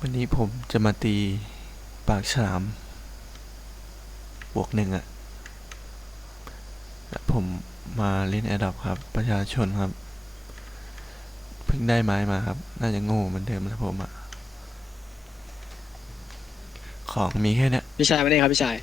วันนี้ผมจะมาตีปากฉลาม บวกหนึ่งอะและผมมาเล่นแอดดอครับ ประชาชนครับ เพิ่งได้ไม้มาครับ น่าจะโง่เหมือนเดิมนะผมอะของมีแค่เนี้ยพี่ชายมาได้ครับพี่ชาย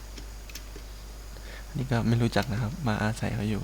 อันนี่ก็ไม่รู้จักนะครับ มาอาศัยเขาอยู่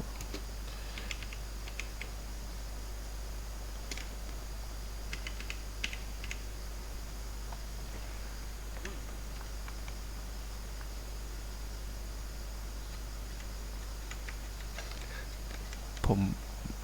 ผม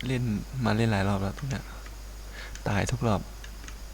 เล่นมาเล่นหลายรอบแล้วทุกเนี่ยตายทุกรอบ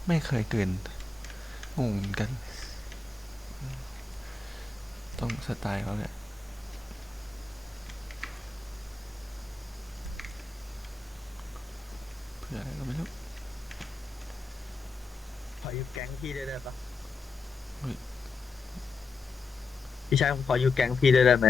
ไม่เคยเกินงงเหมือนกัน ต้องสไตล์เขาแหละเพื่ออะไรก็ไม่รู้ขออยู่แก๊งพี่ได้ได้ปะเฮ้ยพี่ชายผมขออยู่แก๊งพี่ได้ได้ไหม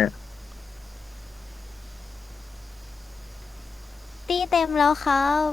ตีเต็มแล้วครับ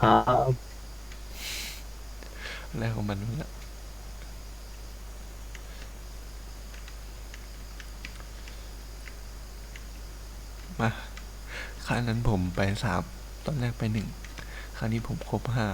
ครับอะไรของมันวะเนี่ยมาครั้งนั้นผมไปสามตอนแรกไปหนึ่งครั้งนี้ผมครบห้า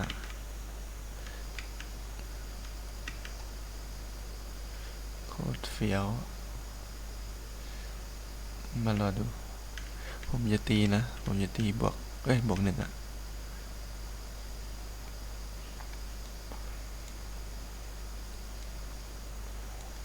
โคตรเฟี้ยว มารอดู ผมจะตีนะ ผมจะตีบวก เอ้ยบวกหนึ่งอะ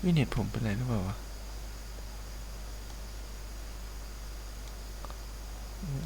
วิเน็ตผมเป็นไรหรือเปล่าวะ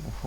โอ้โห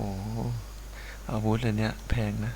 อาวุธเลยเนี่ย แพงนะ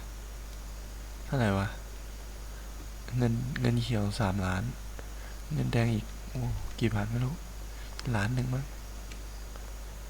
เท่าไหร่วะ เงินเงินเขียวสามล้าน เงินแดงอีก โอ้ กี่บาทไม่รู้ ล้านหนึ่งมั้ง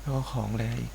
แล้วก็ของแรอีก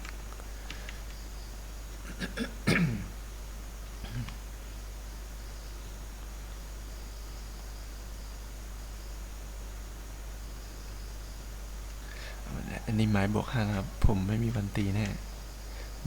อันนี้ไม้บวกห้านะครับ ผมไม่มีบันตีแน่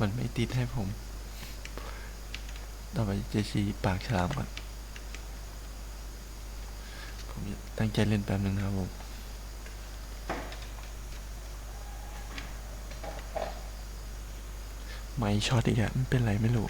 มันไม่ติดให้ผม ต่อไปจะชี้ปากฉลามก่อน ผมจะตั้งใจเล่นแป๊บนึงนะครับผม ไม่ช็อตอีกอะมันเป็นไรไม่รู้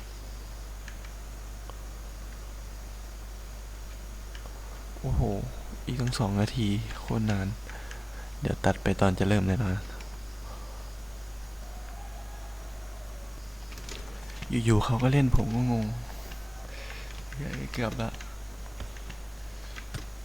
โอ้โห อีกตั้งสองนาที โคตรนาน เดี๋ยวตัดไปตอนจะเริ่มเลยนะอยู่ๆเขาก็เล่นผมก็งง เกือบละ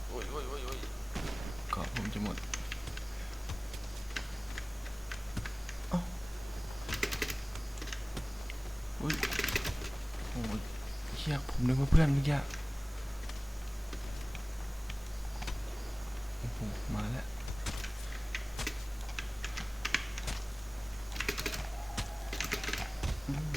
โอ้ยโอ้ยโอ้ยโอ้ยเกาะผมจะหมดเอ้าโอ้ยโอ้ยเฮียผมนึกว่าเพื่อนเมื่อกี้โอ้โหมาแล้ว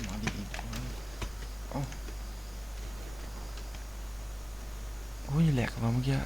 มาดีอีกโอ้ยแหลกมาเมื่อกี้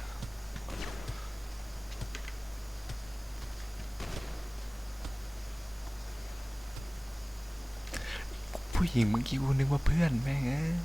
ิงเมื่อกี้กูนึกว่าเพื่อนแม่งเอ้ย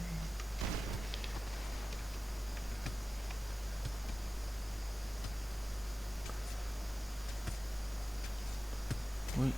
อุ้ย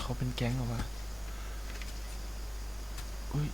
เขาเป็นแก๊งเหรอวะอุ้ย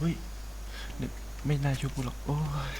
อุ้ยนึกไม่น่าชุบกูหรอก โอ้ย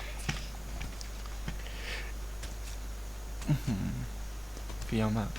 เฟี้ยวมาก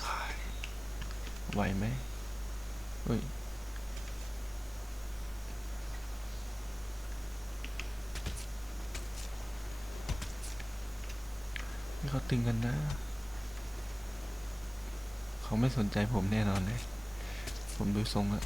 ตาย ไหวไหมอุ้ยนี่เขาตึงกันนะ เขาไม่สนใจผมแน่นอนเลย ผมดูทรงอะ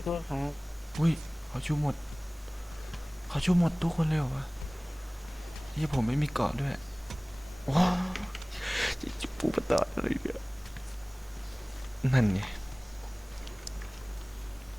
โทษครับ อุ้ย เขาชูหมด เขาชูหมดทุกคนเลยเหรอวะที่ผมไม่มีเกาะด้วยว้าวจะปูประตอดอะไรเนี่ย นั่นไง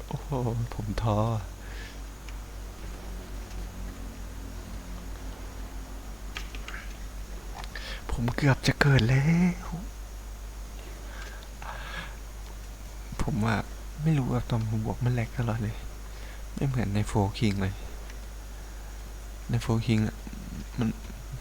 โอ้โห ผมท้อผมเกือบจะเกิดแล้ว ผมว่าไม่รู้ว่าตอนผมบวกมันแหลกตลอดเลย ไม่เหมือนในโฟคิงเลย ในโฟคิงอะมัน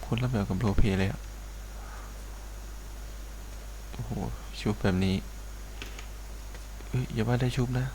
คนละแบบกับโรเพเลยอะโอ้โห ชุบแบบนี้ อ้ยอย่าว่าได้ชุบนะ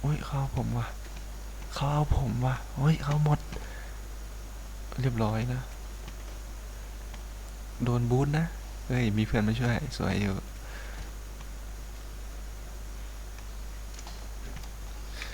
โอ้ยเขาเอาผมว่ะเขาเอาผมว่ะโอ้ยเขาหมด เรียบร้อยนะ โดนบูทนะเฮ้ย มีเพื่อนมาช่วย สวยอยู่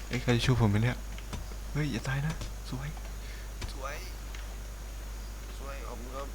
เอ้ยใครจะชูผมไปเนี่ย เฮ้ย อย่าตายนะ สวย สวย สวยขอบคุณครับ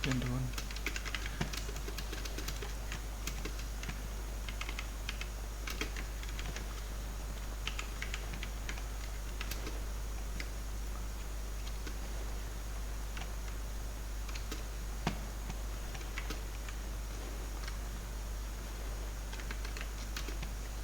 เพื่อนโดน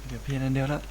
เดี๋ยวเพียงอันเดียวแล้ว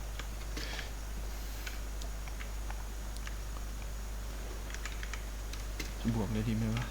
จะบวกเลยดีไหมวะ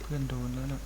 เพื่อนโดนแล้วนะ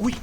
อุ้ย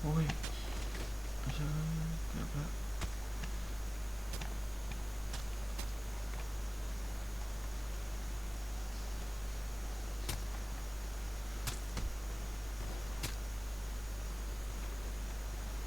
โอ้ยไม่ใช่เกือบละ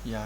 อย่า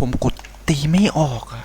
ผมกดตีไม่ออกอะ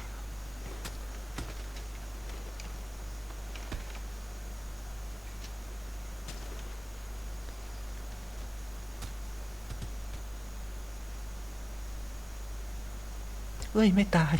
เอ้ย ไม่ตาย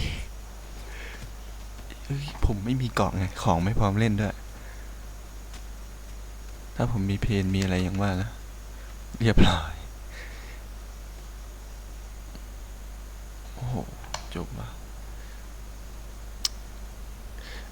เอ้ย ผมไม่มีเกาะไง ของไม่พร้อมเล่นด้วย ถ้าผมมีเพนมีอะไรอย่างว่านะ เรียบร้อย โอ้โห จบว่ะ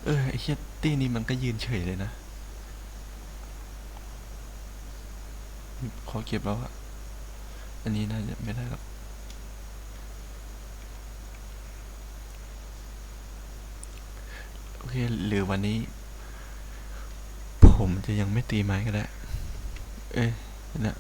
เออไอ้เฮียตี้นี่มันก็ยืนเฉยเลยนะ ขอเก็บแล้วอะอันนี้น่าจะไม่ได้หรอกโอเคหรือวันนี้ ผมจะยังไม่ตีไม้ก็ได้ เอ้ยนี่ย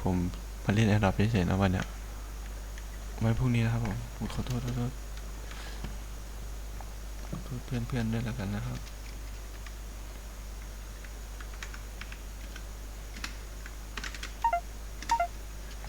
ผมมาเล่นแอร์ดรอปเฉยๆนะวันเนี้ย ไว้พรุ่งนี้นะครับผมผมขอโทษขอโทษขอโทษเพื่อนๆด้วยแล้วกันนะครับ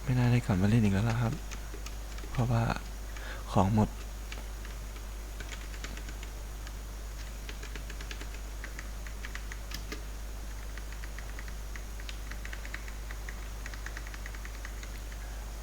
ไม่น่าได้กลับมาเล่นอีกแล้วครับ เพราะว่าของหมด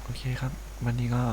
โอเคครับ วันนี้ก็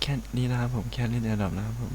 แค่นี้นะครับผมแค่เล่นแอร์ดรอปนะครับผม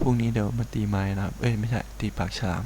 พรุ่งนี้เดี๋ยวมาตีไม้นะครับ เอ้ยไม่ใช่ตีปากฉลาม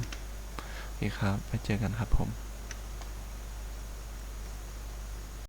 โอเคครับไปเจอกันครับผม